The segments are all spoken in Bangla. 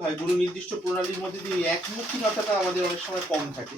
হয়। গুরু নির্দিষ্ট প্রণালীর মধ্যে দিয়ে একমুখীনতাটা আমাদের অনেক সময় কম থাকে।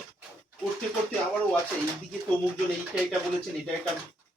করতে করতে আবারও এইদিকে তো অমুকজন এইটা এটা বলেছেন এটা এটা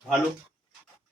ভালো।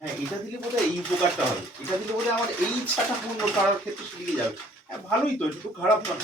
হ্যাঁ এটা দিলে বোধহয় এই উপকারটা এটা দিলে আমার এই ইচ্ছাটা পূর্ণ করার ক্ষেত্রে সেদিকে যাবে। হ্যাঁ ভালোই তো তো খারাপ নয়।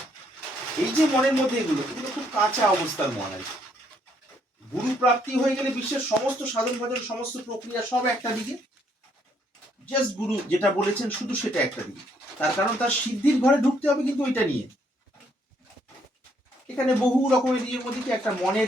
এই যে মনের মধ্যে এগুলো এগুলো খুব কাঁচা অবস্থার মন আছে গুরু প্রাপ্তি হয়ে গেলে বিশ্বের সমস্ত সাধন ভজন সমস্ত প্রক্রিয়া সব একটা দিকে। জাস্ট গুরু যেটা বলেছেন শুধু সেটা একটা দিকে। তার কারণ তার সিদ্ধির ঘরে ঢুকতে হবে কিন্তু ওইটা নিয়ে। এখানে বহু রকমের ইয়ের মধ্যে একটা মনের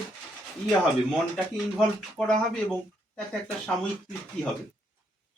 ইয়ে হবে, মনটাকে ইনভলভ করা হবে এবং তাতে একটা সাময়িক তৃপ্তি হবে।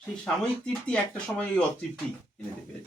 সেই সাময়িক তৃপ্তি একটা সময় ওই অতৃপ্তি এনে দেবে।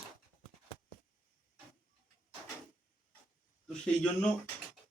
তো সেই জন্য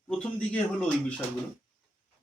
প্রথম দিকে হলো ওই বিষয়গুলো।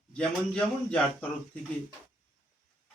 যেমন যেমন যার তরফ থেকে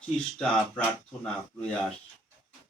চেষ্টা, প্রার্থনা, প্রয়াস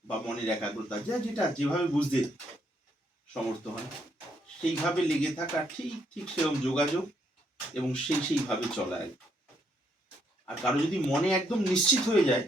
বা মনের একাগ্রতা, যা যেটা যেভাবে বুঝতে সমর্থ হয়, সেইভাবে লেগে থাকা, ঠিক ঠিক সেরকম যোগাযোগ এবং সেই সেইভাবে চলা আর কারও যদি মনে একদম নিশ্চিত হয়ে যায়,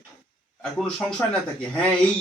আর কোনো সংশয় না থাকে হ্যাঁ এই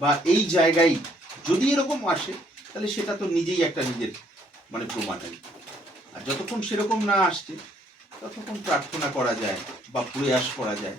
বা এই জায়গায় যদি এরকম আসে, তাহলে সেটা তো নিজেই একটা নিজের মানে প্রমাণ আর। আর যতক্ষণ সেরকম না আসছে, ততক্ষণ প্রার্থনা করা যায় বা প্রয়াস করা যায়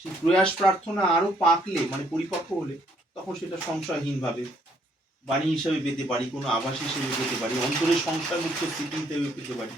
সেই প্রয়াস প্রার্থনা আরও পাকলে মানে পরিপক্ক হলে তখন সেটা সংশয়হীনভাবে বাণী হিসাবে পেতে পারি কোনো আভাস হিসেবে পেতে পারি অন্তরের সংশয় মুক্ত স্থিতি হিসেবে পেতে পারি।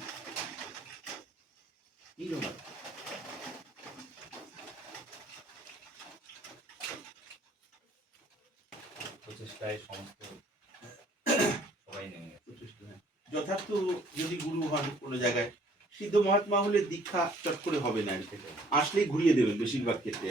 প্রচেষ্টায় সমস্ত সবাই নেমে হ্যাঁ। যথার্থ যদি গুরু হন কোনো জায়গায় সিদ্ধ মহাত্মা হলে দীক্ষা চট করে হবে না। আসলেই ঘুরিয়ে দেবেন বেশিরভাগ ক্ষেত্রে।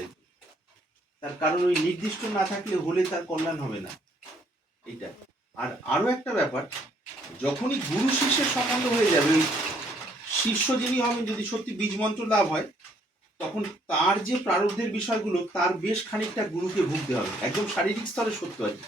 তার কারণ ওই নির্দিষ্ট না থাকলে হলে তার কল্যাণ হবে না এইটা আর আরও একটা ব্যাপার, যখনই গুরু শিষ্যের সম্বন্ধ হয়ে যাবে শিষ্য যিনি হবেন, যদি সত্যি বীজ মন্ত্র লাভ হয়, তখন তার যে প্রারব্ধের বিষয়গুলো, তার বেশ খানিকটা গুরুকে ভুগতে হবে একদম শারীরিক স্তরে সত্য আছে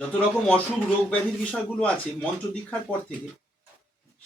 যত রকম অসুখ, রোগ ব্যাধির বিষয়গুলো আছে, মন্ত্র দীক্ষার পর থেকে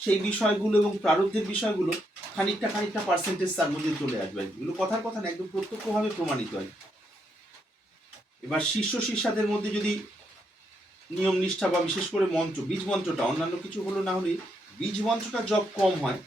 সেই বিষয়গুলো এবং প্রারব্ধের বিষয়গুলো খানিকটা খানিকটা পার্সেন্টেজ তার মধ্যে চলে আসবে কি। এগুলো কথার কথা না, একদম প্রত্যক্ষভাবে প্রমাণিত হয় এবার শিষ্য শিষ্যাদের মধ্যে যদি নিয়ম নিষ্ঠা বা বিশেষ করে মন্ত্র, বীজ মন্ত্রটা, অন্যান্য কিছু হলো না হলে বীজ মন্ত্রটা জব কম হয়,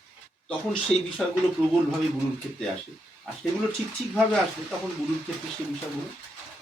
তখন সেই বিষয়গুলো প্রবলভাবে গুরুর ক্ষেত্রে আসে আর সেগুলো ঠিক ঠিকভাবে আসলে তখন গুরুর ক্ষেত্রে সেই বিষয়গুলো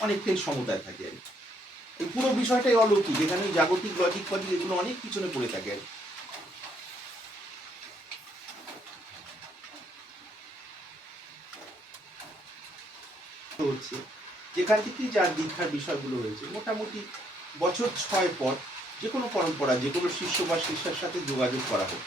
অনেকটাই সমতায় থাকে আর কি। এই পুরো বিষয়টাই অলৌকিক এখানে জাগতিক লজিক ফজিক এগুলো অনেক পিছনে পড়ে থাকে আর হচ্ছে যেখান থেকেই যার দীক্ষার বিষয়গুলো হয়েছে, মোটামুটি বছর ছয় পর যে কোনো পরম্পরা যে কোনো শিষ্য বা শিষ্যের সাথে যোগাযোগ করা হোক।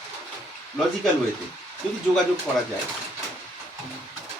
লজিক্যাল ওয়েতে যদি যোগাযোগ করা যায়,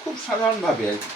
খুব সাধারণভাবে আর কি।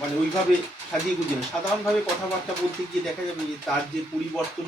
মানে ওইভাবে সাজিয়ে গুজিয়ে সাধারণভাবে কথাবার্তা বলতে গিয়ে দেখা যাবে যে তার যে পরিবর্তন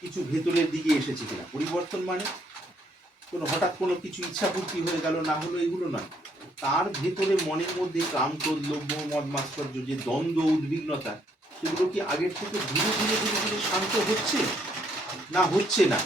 কিছু ভেতরের দিকে এসেছে কিনা। পরিবর্তন মানে কোনো হঠাৎ কোনো কিছু ইচ্ছাপূর্তি হয়ে গেল, না হলো এগুলো নয়। তার ভেতরে মনের মধ্যে কাম ক্রোধ মদ মাৎসর্য যে দ্বন্দ্ব, উদ্বিগ্নতা, সেগুলো কি আগের থেকে ধীরে ধীরে ধীরে ধীরে শান্ত হচ্ছে? না হচ্ছে না।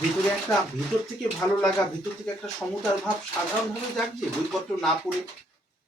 ভেতরে একটা, ভেতর থেকে ভালো লাগা, ভেতর থেকে একটা সমতার ভাব সাধারণভাবে জাগছে। বইপত্র না পড়ে,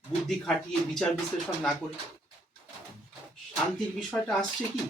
বুদ্ধি খাটিয়ে, বিচার বিশ্লেষণ না করে। শান্তির বিষয়টা আসছে কি?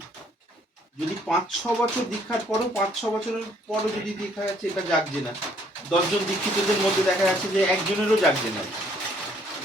যদি পাঁচ, ছ বছর দীক্ষার পরও, পাঁচ, ছ বছরের পরও যদি দেখা যাচ্ছে, এটা জাগছে না। দশজন দীক্ষিতদের মধ্যে দেখা যাচ্ছে যে একজনেরও জাগছে না।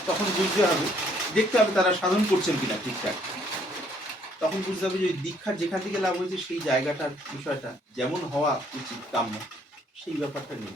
তখন বুঝতে হবে, দেখতে হবে তারা সাধন করছেন কিনা ঠিকঠাক। তখন বুঝতে হবে যে দীক্ষার যেখান থেকে লাভ হয়েছে, সেই জায়গাটার বিষয়টা যেমন হওয়া উচিত কাম্য, সেই ব্যাপারটা নেই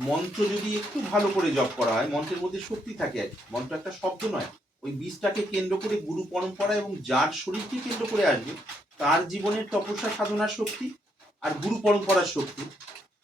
মন্ত্র যদি একটু ভালো করে জপ করা হয়, মন্ত্রের মধ্যে শক্তি থাকে আর। মন্ত্র একটা শব্দ নয় ওই বীজটাকে কেন্দ্র করে গুরু পরম্পরা এবং যার শরীরকে কেন্দ্র করে আসবে, তার জীবনের তপস্যা সাধনার শক্তি আর গুরু পরম্পরার শক্তি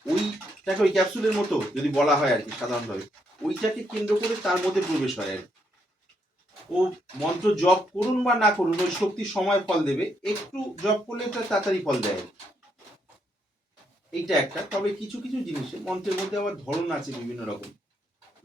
ওইটাকে ওই ক্যাপসুলের মতো যদি বলা হয় আর কি সাধারণভাবে, ওইটাকে কেন্দ্র করে তার মধ্যে প্রবেশ হয় আর। ও মন্ত্র জপ করুন বা না করুন, ওই শক্তি সময় ফল দেবে একটু জপ করলে তাড়াতাড়ি ফল দেয়। এইটা একটা। তবে কিছু কিছু জিনিসে মন্ত্রের মধ্যে আবার ধরন আছে বিভিন্ন রকম।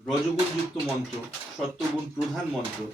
রজগুণ যুক্ত মন্ত্র, সত্যগুণ প্রধান মন্ত্র,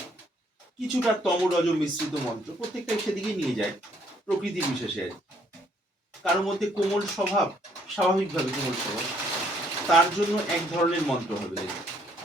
কিছুটা তম রজ মিশ্রিত মন্ত্র প্রত্যেকটাই সেদিকে নিয়ে যায় প্রকৃতি বিশেষে। আর কি। কারোর মধ্যে কোমল স্বভাব, স্বাভাবিকভাবে কোমল স্বভাব, তার জন্য এক ধরনের মন্ত্র হবে।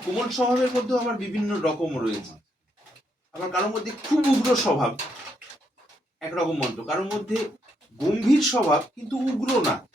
কোমল স্বভাবের মধ্যেও আবার বিভিন্ন রকম রয়েছে। আবার কারোর মধ্যে খুব উগ্র স্বভাব, একরকম মন্ত্র। কারোর মধ্যে গম্ভীর স্বভাব, কিন্তু উগ্র না।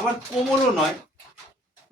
আবার কোমলও নয়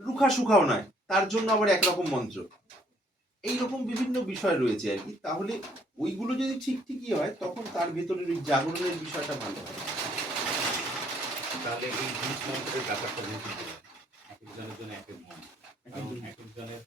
রুখা সুখাও নয় তার জন্য আবার একরকম মন্ত্র। এইরকম বিভিন্ন বিষয় রয়েছে আর কি। তাহলে ওইগুলো যদি ঠিক ঠিকই হয় তখন তার ভেতরের ওই জাগরণের বিষয়টা ভালো হয়। তাহলে এই বীজ মন্ত্রের ব্যাপারটা কিন্তু এক একজনের জন্য এক এক মন। কারণ এক একজনের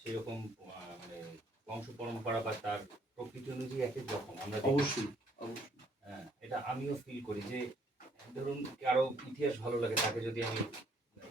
সেরকম মানে বংশ পরম্পরা বা তার প্রকৃতি অনুযায়ী এক এক রকম। আমরা অবশ্যই হ্যাঁ এটা আমিও ফিল করি যে ধরুন কারও ইতিহাস ভালো লাগে তাকে যদি আমি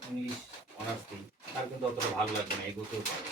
ইংলিশ অনার্স দিই তার কিন্তু অতটা ভালো লাগবে না এগোতেও পারে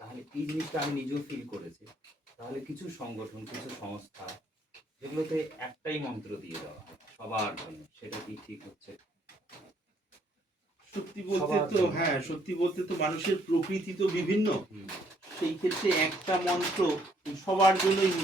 তাহলে এই জিনিসটা আমি নিজেও ফিল করেছি। তাহলে কিছু সংগঠন কিছু সংস্থা যেগুলোতে একটাই মন্ত্র দিয়ে দেওয়া সবার জন্য সেটা কি ঠিক হচ্ছে? সত্যি বলতে তো হ্যাঁ সত্যি বলতে তো মানুষের প্রকৃতি তো বিভিন্ন। সেই ক্ষেত্রে একটা মন্ত্র সবার জন্যই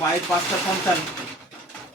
মায়ের পাঁচটা সন্তান।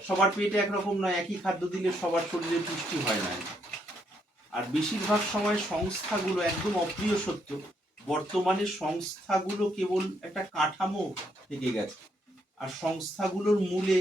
সবার পেটে একরকম নয়, একই খাদ্য দিলে সবার শরীরে পুষ্টি হয় না। আর বেশিরভাগ সময় সংস্থাগুলো একদম অপ্রিয় সত্য, বর্তমানে সংস্থাগুলো কেবল একটা কাঠামো থেকে গেছে। আর সংস্থাগুলোর মূলে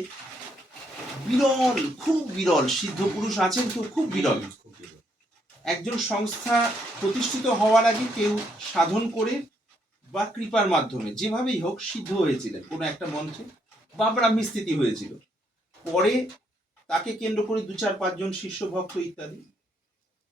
বিরল, খুব বিরল, সিদ্ধ পুরুষ আছেন তো, খুব বিরল। একজন সংস্থা প্রতিষ্ঠিত হওয়ার আগে কেউ সাধন করে বা কৃপার মাধ্যমে যেভাবেই হোক সিদ্ধ হয়েছিলেন, কোনো একটা মঞ্চে বা ব্রাহ্মী স্থিতি হয়েছিল। পরে তাকে কেন্দ্র করে দু চার পাঁচজন শিষ্য ভক্ত ইত্যাদি।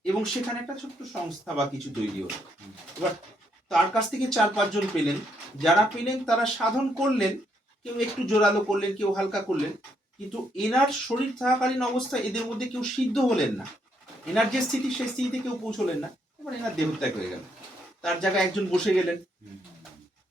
এবং সেখানে একটা ছোট্ট সংস্থা বা কিছু তৈরি হলো। এবার তার কাছ থেকে চার পাঁচজন পেলেন। যারা পেলেন তারা সাধন করলেন কেউ একটু জোরালো করলেন কেউ হালকা করলেন। কিন্তু এনার শরীর থাকাকালীন অবস্থায় এদের মধ্যে কেউ সিদ্ধ হলেন না। এনার যে স্থিতি সেই স্থিতিতে কেউ পৌঁছলেন না। এবার এনার দেহত্যাগ হয়ে গেল। তার জায়গায় একজন বসে গেলেন।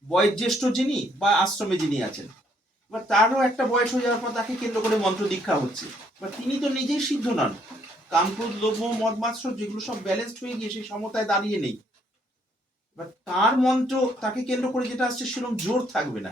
বয়োজ্যেষ্ঠ যিনি বা আশ্রমে যিনি আছেন এবার তারও একটা বয়স হয়ে যাওয়ার পর তাকে কেন্দ্র করে মন্ত্র দীক্ষা হচ্ছে। বা তিনি তো নিজেই সিদ্ধ নন। কামক্রোধ লোভ মদ মাৎসর যেগুলো সব ব্যালেন্সড হয়ে গিয়ে সেই সমতায় দাঁড়িয়ে নেই। এবার তার মন্ত্র তাকে কেন্দ্র করে যেটা আসছে সেরকম জোর থাকবে না।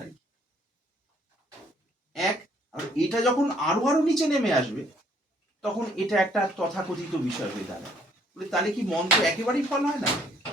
এক, আর এটা যখন আরও আরও নিচে নেমে আসবে, তখন এটা একটা তথাকথিত বিষয় হয়ে দাঁড়ায়। বলে তাহলে কি মন্ত্র একেবারেই ফল হয় না?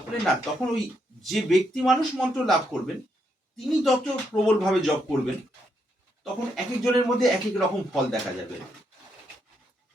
বলে না, তখন ওই যে ব্যক্তি মানুষ মন্ত্র লাভ করবেন, তিনি যত প্রবলভাবে জপ করবেন তখন এক একজনের মধ্যে এক এক রকম ফল দেখা যাবে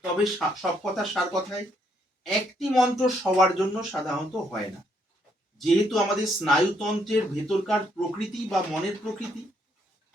তবে সব কথা সার কথায় একটি মন্ত্র সবার জন্য সাধারণত হয় না যেহেতু আমাদের স্নায়ুতন্ত্রের ভেতরকার প্রকৃতি বা মনের প্রকৃতি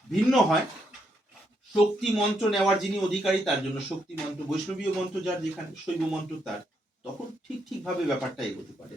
ভিন্ন হয়, শক্তি মন্ত্র নেওয়ার যিনি অধিকারী, তার জন্য শক্তি মন্ত্র, বৈষ্ণবীয় মন্ত্র যার যেখানে, শৈব মন্ত্র তার, তখন ঠিক ঠিকভাবে ব্যাপারটা এগোতে পারে।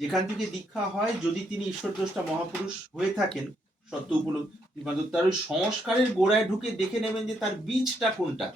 যেখান থেকে দীক্ষা হয়, যদি তিনি ঈশ্বরদ্রষ্টা মহাপুরুষ হয়ে থাকেন সত্য উপলব্ধি। তার ওই সংস্কারের গোড়ায় ঢুকে দেখে নেবেন যে তার বীজটা কোনটা,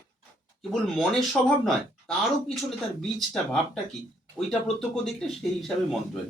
কেবল মনের স্বভাব নয়, তারও পিছনে তার বীজটা, ভাবটা কি, ওইটা প্রত্যক্ষ দেখলে সেই হিসাবে মন্ত্র আর।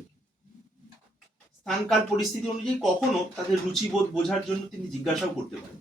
স্থানকাল পরিস্থিতি অনুযায়ী কখনো তাদের রুচিবোধ বোঝার জন্য তিনি জিজ্ঞাসাও করতে পারেন।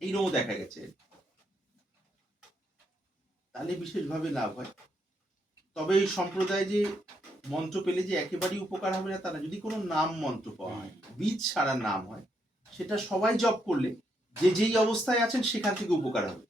এইরকমও দেখা গেছে। তাহলে বিশেষভাবে লাভ হয়। তবে এই সম্প্রদায় যে মন্ত্র পেলে যে একেবারেই উপকার হবে না তারা যদি কোনো নাম মন্ত্র পাওয়া হয়, বীজ ছাড়া নাম হয় সেটা সবাই জব করলে যে যেই অবস্থায় আছেন সেখান থেকে উপকার হবে।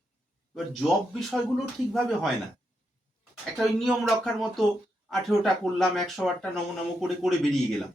এবার জব বিষয়গুলো ঠিকভাবে হয় না। একটা ওই নিয়ম রক্ষার মতো আঠেরোটা করলাম, একশো আটটা নমনম করে করে বেরিয়ে গেলাম।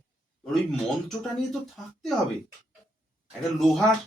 এবার ওই মন্ত্রটা নিয়ে তো থাকতে হবে। একটা লোহার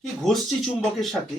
কি ঘষছি চুম্বকের সাথে,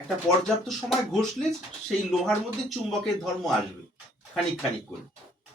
একটা পর্যাপ্ত সময় ঘষলে সেই লোহার মধ্যে চুম্বকের ধর্ম আসবে, খানিক খানিক করে।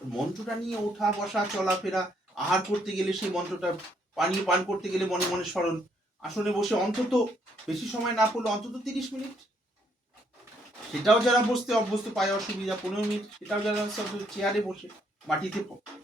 মন্ত্রটা নিয়ে ওঠা বসা চলাফেরা, আহার করতে গেলে সেই মন্ত্রটা, পানীয় পান করতে গেলে মনে মনে স্মরণ আসনে বসে অন্তত বেশি সময় না পড়লে অন্তত তিরিশ মিনিট? সেটাও যারা বসতে অভ্যস্ত পায় অসুবিধা, পনেরো মিনিট, সেটাও যারা চেয়ারে বসে মাটিতে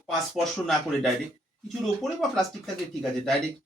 পা স্পর্শ না করে ডাইরেক্ট কিছুর ওপরে বা প্লাস্টিক থাকে, ঠিক আছে ডাইরেক্ট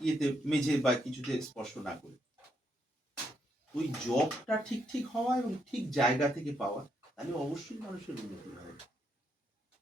ইয়েতে মেঝে বা কিছুতে স্পর্শ না করে। ওই জবটা ঠিক ঠিক হওয়া এবং ঠিক জায়গা থেকে পাওয়া, তাহলে অবশ্যই মানুষের উন্নতি হয়।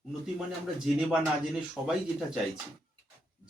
উন্নতি মানে আমরা জেনে বা না জেনে সবাই যেটা চাইছি,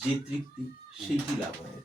যে তৃপ্তি, সেইটি লাভ হয়।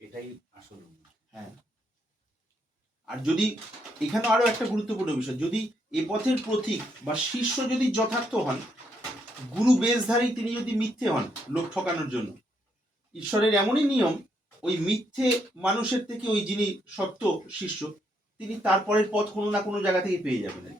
এটাই আসল। হ্যাঁ আর যদি এখানে আরও একটা গুরুত্বপূর্ণ বিষয়, যদি এ পথের প্রতীক বা শিষ্য যদি যথার্থ হন, গুরু বেশধারী তিনি যদি মিথ্যে হন, লোক ঠকানোর জন্য, ঈশ্বরের এমনই নিয়ম, ওই মিথ্যে মানুষের থেকে ওই যিনি সত্য শিষ্য তিনি তারপরের পথ কোনো না কোনো জায়গা থেকে পেয়ে যাবেন আর।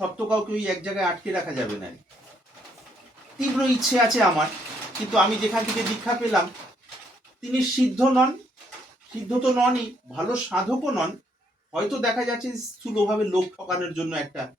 সত্য কাউকে ওই এক জায়গায় আটকে রাখা যাবে না। তীব্র ইচ্ছে আছে আমার, কিন্তু আমি যেখান থেকে দীক্ষা পেলাম তিনি সিদ্ধ নন। সিদ্ধ তো ননই, ভালো সাধকও নন। হয়তো দেখা যাচ্ছে স্থূলভাবে লোক ঠকানোর জন্য একটা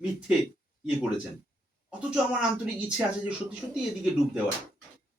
মিথ্যে ইয়ে করেছেন। অথচ আমার আন্তরিক ইচ্ছে আছে যে সত্যি সত্যি এদিকে ডুব দেওয়ার।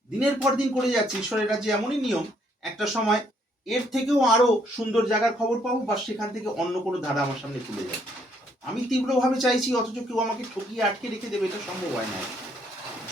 দিনের পর দিন করে যাচ্ছে, ঈশ্বরের রাজ্যে এমনই নিয়ম, একটা সময় এর থেকেও আরও সুন্দর জায়গার খবর পাবো বা সেখান থেকে অন্য কোনো ধারা আমার সামনে খুলে যাবে আমি তীব্রভাবে চাইছি, অথচ কেউ আমাকে ঠকিয়ে আটকে রেখে দেবে, এটা সম্ভব হয় না।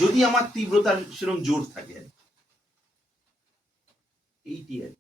যদি আমার তীব্রতার সেরকম জোর থাকে। আর। এইটি আর।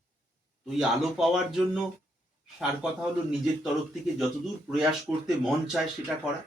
তো এই আলো পাওয়ার জন্য সার কথা হলো নিজের তরফ থেকে যতদূর প্রয়াস করতে মন চায় সেটা করা।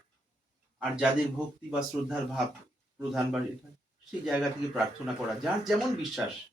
আর যাদের ভক্তি বা শ্রদ্ধার ভাব প্রধান বা এটা, সেই জায়গা থেকে প্রার্থনা করা। যার যেমন বিশ্বাস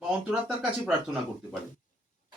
বা অন্তরাত্মার কাছে প্রার্থনা করতে পারে।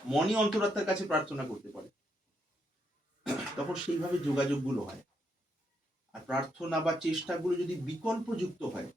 মনই অন্তরাত্মার কাছে প্রার্থনা করতে পারে। তখন সেইভাবে যোগাযোগগুলো হয়। আর প্রার্থনা বা চেষ্টাগুলো যদি বিকল্পযুক্ত হয়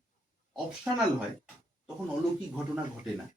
অপশনাল হয় তখন অলৌকিক ঘটনা ঘটে না।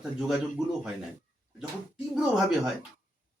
অর্থাৎ যোগাযোগগুলো হয় না যখন তীব্রভাবে হয়,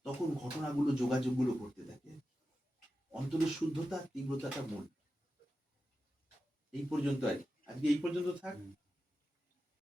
তখন ঘটনাগুলো যোগাযোগগুলো করতে থাকে। অন্তরের শুদ্ধতা, তীব্রতাটা মূল। এই পর্যন্ত আজকে এই পর্যন্ত থাক।